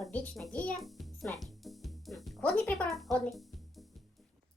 Побічна дія смерть. Годний препарат, годний.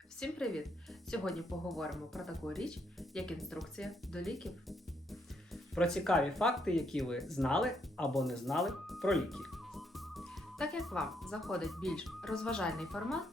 Всім привіт! Сьогодні поговоримо про таку річ, як інструкція до ліків. Про цікаві факти, які ви знали або не знали про ліки. Так як вам заходить більш розважальний формат,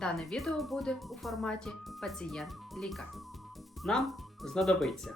дане відео буде у форматі пацієнт-лікар. Нам знадобиться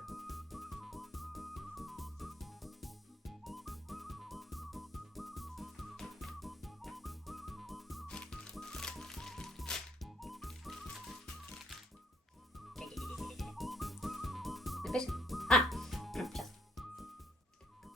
Напиши. А, м,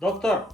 доктор.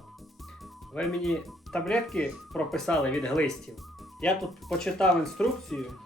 Ви мені таблетки прописали від глистів. Я тут почитав інструкцію.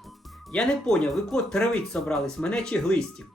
Я не поняв, ви кого травить собрались, мене чи глистів?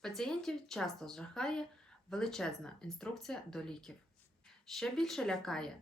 Пацієнтів часто жахає величезна інструкція до ліків. Ще більше лякає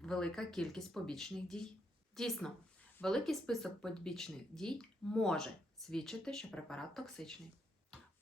велика кількість побічних дій. Дійсно, великий список побічних дій може свідчити, що препарат токсичний.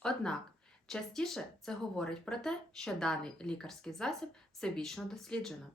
Однак, частіше це говорить про те, що даний лікарський засіб всебічно досліджено.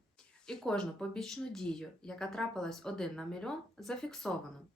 І кожну побічну дію, яка трапилась один на мільйон, зафіксовано.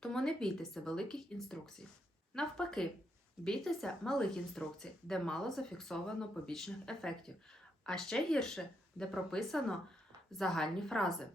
Тому не бійтеся великих інструкцій. Навпаки, бійтеся малих інструкцій, де мало зафіксовано побічних ефектів, а ще гірше, де прописано загальні фрази,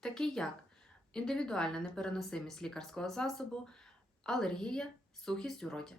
такі як індивідуальна непереносимість лікарського засобу, алергія, сухість у роті.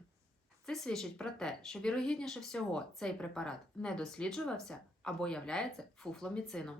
Це свідчить про те, що вірогідніше всього цей препарат не досліджувався або являється фуфломіцином.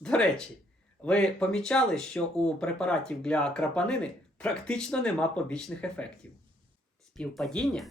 До речі, ви помічали, що у препаратів для крапанини практично нема побічних ефектів. Співпадіння?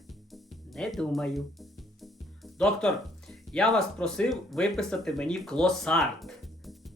Не думаю. Доктор, я вас просив виписати мені клосарт.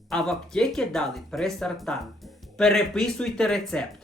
А в аптеці дали пресартан. Переписуйте рецепт.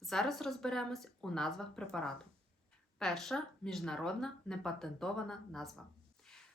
Зараз розберемось у назвах препарату. Перша міжнародна непатентована назва.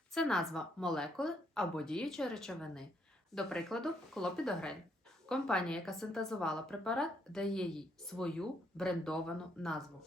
Це назва молекули або діючої речовини. До прикладу, клопідогрель. Компанія, яка синтезувала препарат, дає їй свою брендовану назву.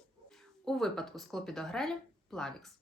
У випадку з клопідогрелем Plavix.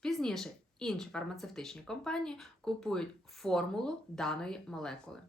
Пізніше інші фармацевтичні компанії купують формулу даної молекули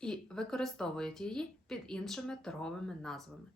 і використовують її під іншими торговими назвами,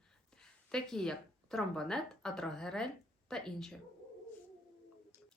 такі як тромбонет, атрогерель та інші.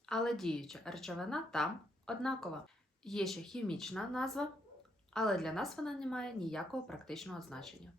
Але діюча речовина там однакова. Є ще хімічна назва, але для нас вона не має ніякого практичного значення.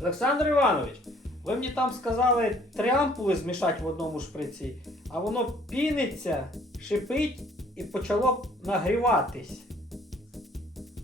Олександр Іванович, ви мені там сказали три ампули змішати в одному шприці, а воно піниться, шипить і почало нагріватись.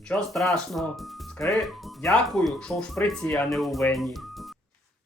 Що страшного? Скажи дякую, що в шприці, а не у вені.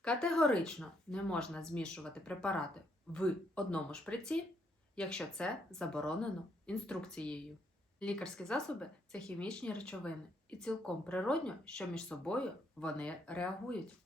Категорично не можна змішувати препарати в одному шприці, якщо це заборонено інструкцією. Лікарські засоби це хімічні речовини, і цілком природньо, що між собою вони реагують.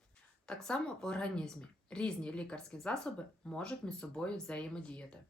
Так само в організмі різні лікарські засоби можуть між собою взаємодіяти.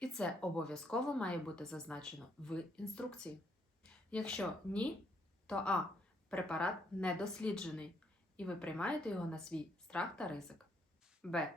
І це обов'язково має бути зазначено в інструкції. Якщо ні, то А. Препарат недосліджений, і ви приймаєте його на свій страх та ризик. Б.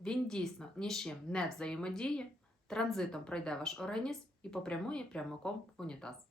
Він дійсно ні з чим не взаємодіє, транзитом пройде ваш організм і попрямує прямиком в унітаз.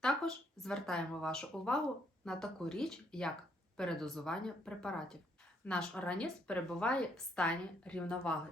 Також звертаємо вашу увагу на таку річ, як передозування препаратів. Наш організм перебуває в стані рівноваги.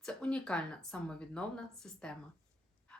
Це унікальна самовідновна система.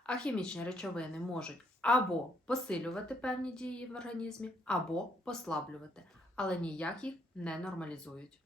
А хімічні речовини можуть або посилювати певні дії в організмі, або послаблювати, але ніяк їх не нормалізують.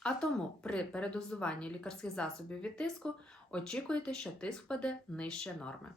А тому при передозуванні лікарських засобів від тиску очікуйте, що тиск впаде нижче норми.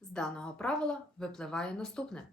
З даного правила випливає наступне: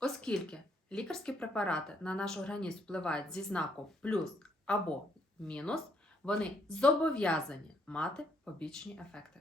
оскільки лікарські препарати на наш організм впливають зі знаком плюс або мінус, вони зобов'язані мати побічні ефекти.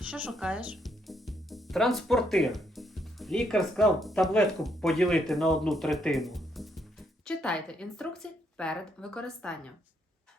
Що шукаєш? Транспортир. Лікар сказав таблетку поділити на одну третину. Читайте інструкції перед використанням.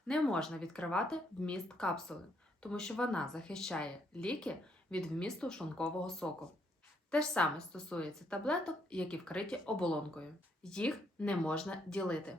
Не можна відкривати вміст капсули, тому що вона захищає ліки від вмісту шлункового соку. Те ж саме стосується таблеток, які вкриті оболонкою. Їх не можна ділити.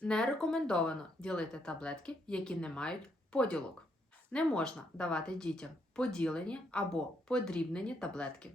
Не рекомендовано ділити таблетки, які не мають поділок. Не можна давати дітям поділені або подрібнені таблетки.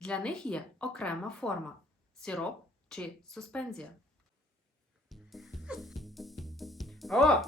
Для них є окрема форма сироп чи суспензія. Алло,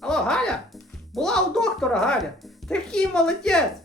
алло, Галя? Була у доктора Галя. Такий молодець.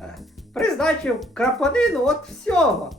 Е, Призначив крапанину от всього.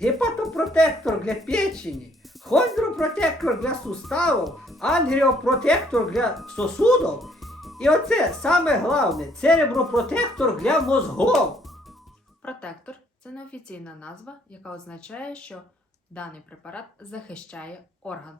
Гепатопротектор для печені, хондропротектор для суставів, ангіопротектор для сосудів. І оце саме головне церебропротектор для мозгов. Протектор це неофіційна назва, яка означає, що даний препарат захищає орган.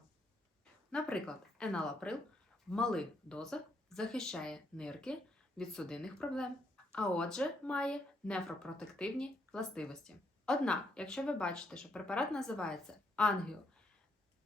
Наприклад, еналаприл в малих дозах захищає нирки від судинних проблем, а отже, має нефропротективні властивості. Однак, якщо ви бачите, що препарат називається ангіо,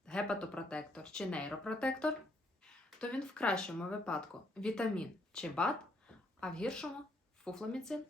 гепатопротектор чи нейропротектор, то він в кращому випадку вітамін чи БАД, а в гіршому фуфломіцин.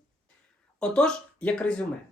Отож, як резюме,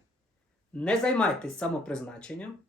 не займайтесь самопризначенням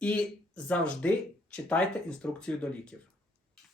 і завжди читайте інструкцію до ліків.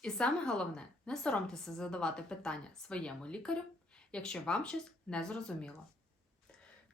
І саме головне, не соромтеся задавати питання своєму лікарю, якщо вам щось не зрозуміло.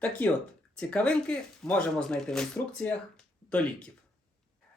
Такі от цікавинки можемо знайти в інструкціях до ліків.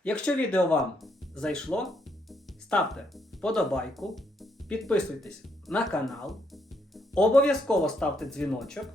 Якщо відео вам зайшло, ставте вподобайку, підписуйтесь на канал, обов'язково ставте дзвіночок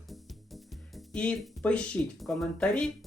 і пишіть в коментарі,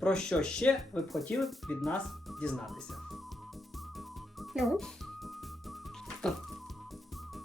про що ще ви б хотіли від нас дізнатися. Ну.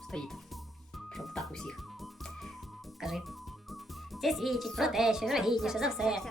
Стоїть. Щоб так усіх. Кажи. Це свідчить про те, що вірогідніше за все.